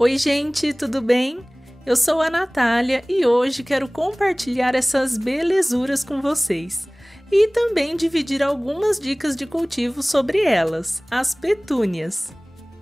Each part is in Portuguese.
Oi, gente, tudo bem? Eu sou a Natália e hoje quero compartilhar essas belezuras com vocês e também dividir algumas dicas de cultivo sobre elas, as petúnias.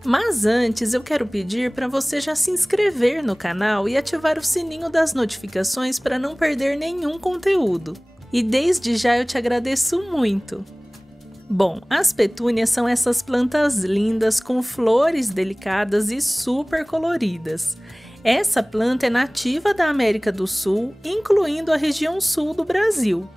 Mas antes eu quero pedir para você já se inscrever no canal e ativar o sininho das notificações para não perder nenhum conteúdo. E desde já eu te agradeço muito. Bom, as petúnias são essas plantas lindas com flores delicadas e super coloridas. Essa planta é nativa da América do Sul, incluindo a região sul do Brasil.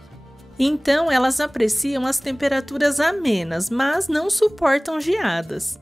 Então, elas apreciam as temperaturas amenas, mas não suportam geadas.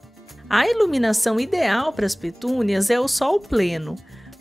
A iluminação ideal para as petúnias é o sol pleno,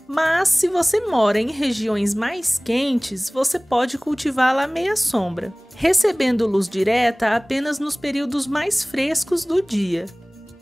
mas se você mora em regiões mais quentes, você pode cultivá-la à meia sombra, recebendo luz direta apenas nos períodos mais frescos do dia.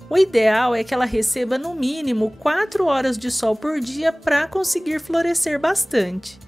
O ideal é que ela receba no mínimo 4 horas de sol por dia para conseguir florescer bastante.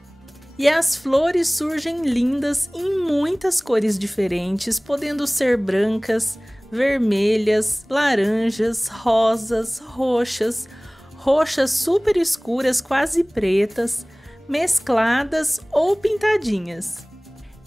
E as flores surgem lindas em muitas cores diferentes, podendo ser brancas, vermelhas, laranjas, rosas, roxas, roxas super escuras, quase pretas, mescladas ou pintadinhas.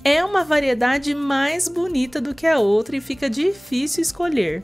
É uma variedade mais bonita do que a outra e fica difícil escolher.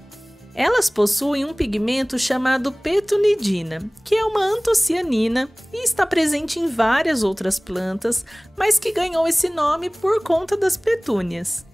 Elas possuem um pigmento chamado petunidina, que é uma antocianina e está presente em várias outras plantas, mas que ganhou esse nome por conta das petúnias.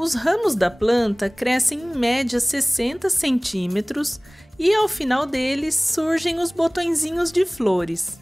Os ramos da planta crescem em média 60 centímetros e ao final deles surgem os botõezinhos de flores,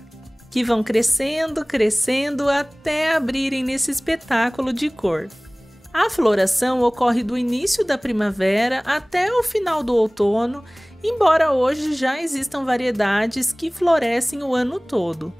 que vão crescendo, crescendo até abrirem nesse espetáculo de cor. A floração ocorre do início da primavera até o final do outono, embora hoje já existam variedades que florescem o ano todo.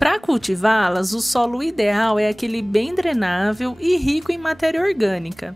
Para cultivá-las, o solo ideal é aquele bem drenável e rico em matéria orgânica.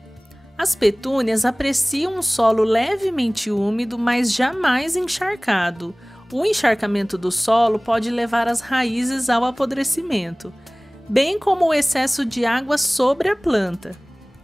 As petúnias apreciam um solo levemente úmido, mas jamais encharcado. O encharcamento do solo pode levar as raízes ao apodrecimento, bem como o excesso de água sobre a planta.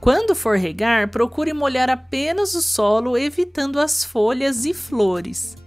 Quando for regar, procure molhar apenas o solo, evitando as folhas e flores.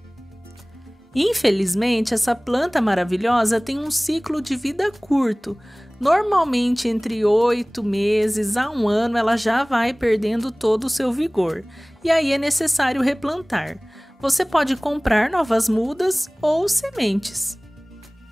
Infelizmente, essa planta maravilhosa tem um ciclo de vida curto. Normalmente, entre oito meses a um ano, ela já vai perdendo todo o seu vigor, e aí é necessário replantar. Você pode comprar novas mudas ou sementes.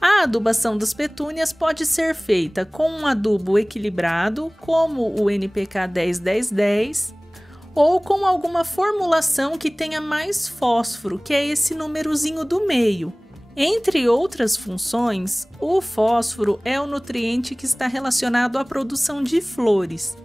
A adubação das petúnias pode ser feita com um adubo equilibrado, como o NPK 10-10-10, ou com alguma formulação que tenha mais fósforo, que é esse númerozinho do meio. Entre outras funções, o fósforo é o nutriente que está relacionado à produção de flores.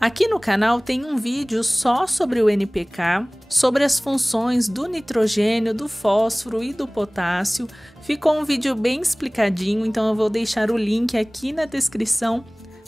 Aqui no canal tem um vídeo só sobre o NPK, sobre as funções do nitrogênio, do fósforo e do potássio. Ficou um vídeo bem explicadinho, então eu vou deixar o link aqui na descrição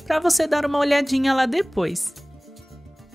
para você dar uma olhadinha lá depois.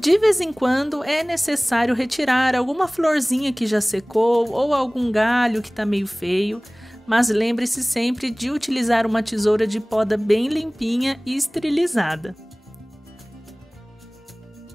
De vez em quando é necessário retirar alguma florzinha que já secou ou algum galho que está meio feio, mas lembre-se sempre de utilizar uma tesoura de poda bem limpinha e esterilizada.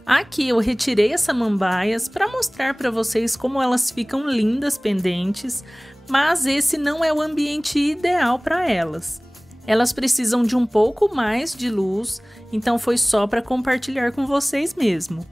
Aqui eu retirei as samambaias para mostrar para vocês como elas ficam lindas pendentes, mas esse não é o ambiente ideal para elas. Elas precisam de um pouco mais de luz, então foi só para compartilhar com vocês mesmo.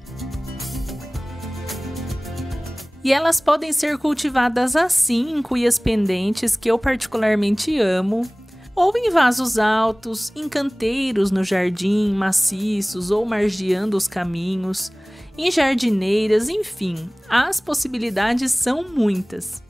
E elas podem ser cultivadas assim em cuias pendentes, que eu particularmente amo, ou em vasos altos, em canteiros no jardim, maciços ou margeando os caminhos, em jardineiras, enfim, as possibilidades são muitas.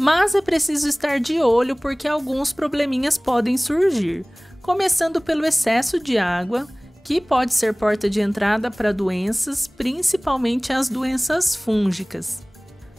Mas é preciso estar de olho porque alguns probleminhas podem surgir, começando pelo excesso de água, que pode ser porta de entrada para doenças, principalmente as doenças fúngicas.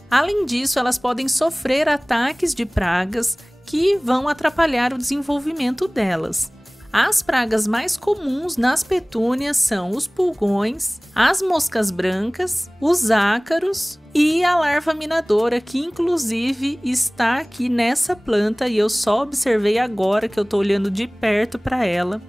Além disso, elas podem sofrer ataques de pragas que vão atrapalhar o desenvolvimento delas. As pragas mais comuns nas petúnias são os pulgões, as moscas brancas, os ácaros e a larva minadora, que inclusive está aqui nessa planta e eu só observei agora que eu estou olhando de perto para ela.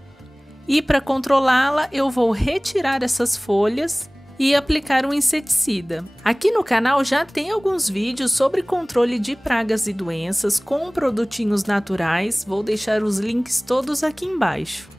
E para controlá-la, eu vou retirar essas folhas e aplicar um inseticida. Aqui no canal já tem alguns vídeos sobre controle de pragas e doenças com produtinhos naturais, vou deixar os links todos aqui embaixo.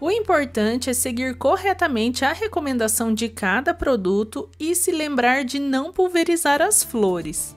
O importante é seguir corretamente a recomendação de cada produto e se lembrar de não pulverizar as flores.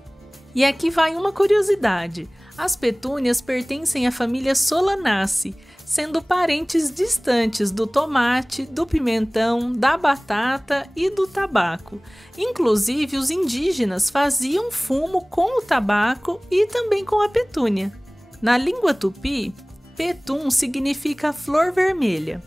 E aqui vai uma curiosidade: as petúnias pertencem à família Solanaceae, sendo parentes distantes do tomate, do pimentão, da batata e do tabaco. Inclusive, os indígenas faziam fumo com o tabaco e também com a petúnia. Na língua tupi, petum significa flor vermelha.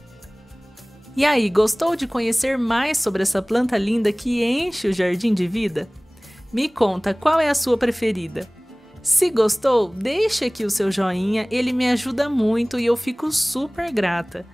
E aí, gostou de conhecer mais sobre essa planta linda que enche o jardim de vida? Me conta qual é a sua preferida. Se gostou, deixe aqui o seu joinha, ele me ajuda muito e eu fico super grata.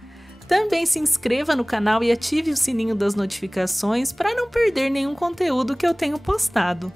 Também se inscreva no canal e ative o sininho das notificações para não perder nenhum conteúdo que eu tenho postado.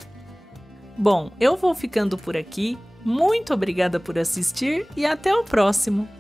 Bom, eu vou ficando por aqui, muito obrigada por assistir e até o próximo!